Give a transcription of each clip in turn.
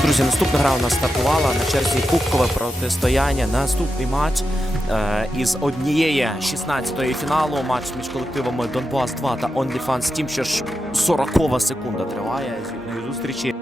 Друзі, наступна гра у нас стартувала на черзі кубкове протистояння. Наступний матч е, із однієї 16-ї фіналу. Матч між колективами Донбас 2 та OnlyFans Team, що ж 40 секунда триває з зустрічі.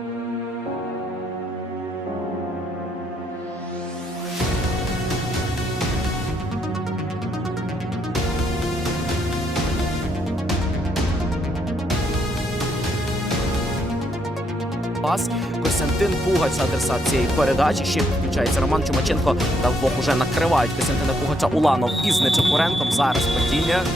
Пас Костянтин Пугач адресат цієї передачі. Ще включається Роман Чумаченко. Та вдвох уже накривають Костянтина Пугача Уланов із Нечапуренком. Зараз падіння.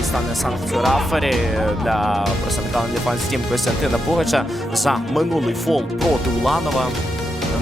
І стане санкцію рафері для представника OnlyFans Team Костянтина Пугача за минулий фол проти Уланова.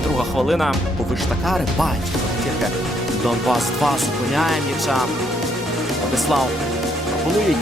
Друга хвилина. Бачить. Тільки Донбас 2 зупиняє м'яча. Владислав пропонує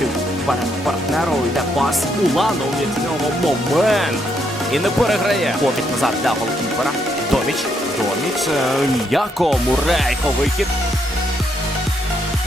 партнеру. Йде пас Уланов від нього момент. І не переграє. Хопить назад для голкіпера. Доміч. Доміч. е, М'яко. Мурейко. Вихід.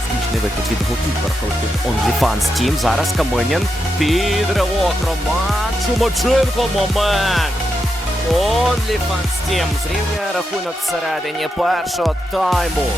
Збічний вихід від голкіпера колектив OnlyFans Team. Зараз Каменін. Під ривок. Роман Чумаченко. Момент. OnlyFans Team зрівнює рахунок всередині першого тайму.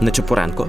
Нечепуренко.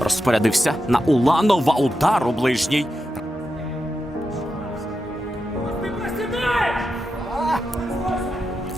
Розпорядився на Уланова удар ближній.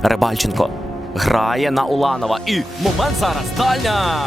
Рибальченко грає на Уланова. І момент зараз. Дальня!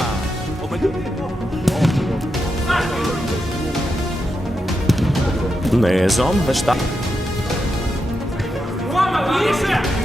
Низом вишта.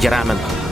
Єременко.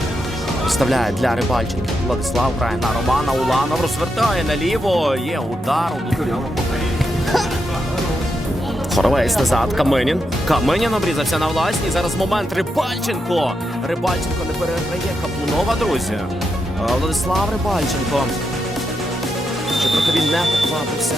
Вставляє для Рибальченка. Владислав грає на Романа Уланов. Розвертає наліво. Є удар. Хоровець назад. Каменін. Каменін обрізався на власні. Зараз момент Рибальченко. Рибальченко не переграє Каплунова, друзі. Владислав Рибальченко. Чи трохи він не поквапився?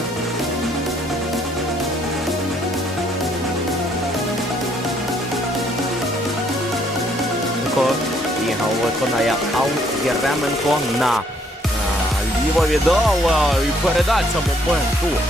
Єременко. Ігор виконає аут Єременко на а, ліво віддав а, і передача моменту.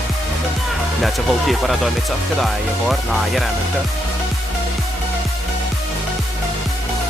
У голкіпера Доміця вкидає Єгор на Єременка.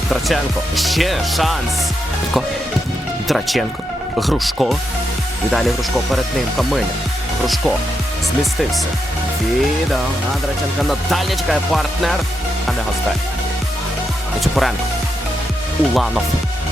Траченко. Ще шанс. Траченко. Грушко. І далі Грушко перед ним. Каминя. Грушко. Змістився. Віддав на Траченка. Натальня чекає партнер. А не гостей. Нечупоренко. Уланов.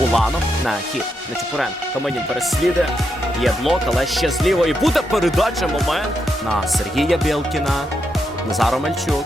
Уланов на хід. Нечупоренко. Каменін переслідує. Є блок, але ще з лівої буде передача момент на Сергія Білкіна. Назар Омельчук.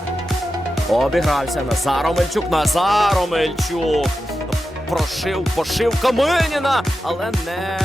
Обігрався. Назар Омельчук. Назар Омельчук. Прошив, пошив Каменіна, але не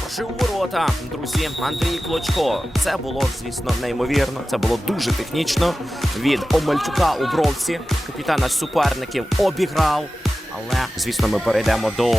прошив ворота. Друзі, Андрій Клочко. Це було, звісно, неймовірно. Це було дуже технічно. Від Омельчука у бровці. Капітана суперників обіграв. Але, звісно, ми перейдемо до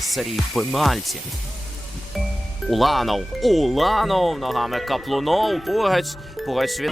серії пенальті. Уланов. Уланов ногами Каплунов. Пугач. Пугач від.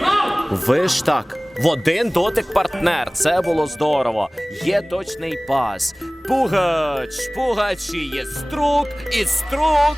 Виштак. В один дотик партнер. Це було здорово. Є точний пас. Пугач. Пугач. І Є струк. І струк.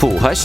Пугач.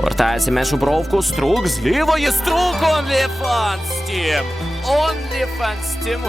Повертається м'яч у бровку. Струк. з лівої струк. OnlyFans Team. OnlyFans Team.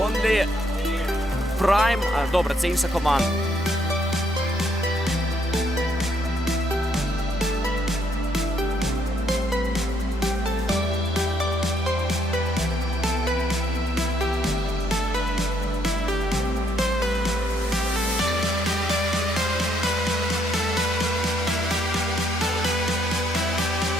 Only. Добре, це інша команда.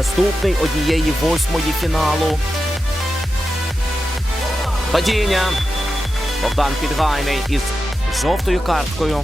Наступний однієї восьмої фіналу. Падіння. Богдан Підгайний із жовтою карткою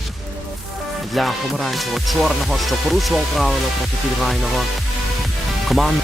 для помаранчево-чорного, що порушував правила проти Підгайного. Команда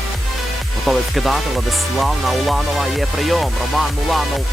готовий вкидати. Владислав на Уланова є прийом. Роман Уланов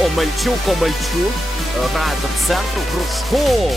Омельчук, Омельчук. Грає до центру. Грушко.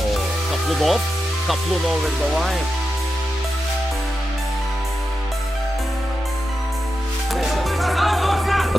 Каплунов. Каплунов відбиває.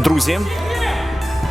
Друзі,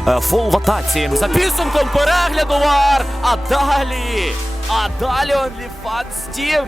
е, фол в атаці. За підсумком перегляду вар. А далі. А далі OnlyFans Team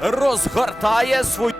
розгортає свою.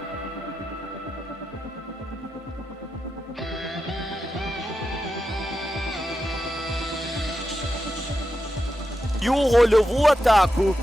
Гольову атаку.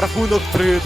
Рахунок 3-2.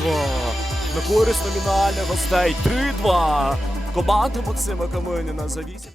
На користь номінальних гостей 3-2. Команда Максима Каменіна за 8.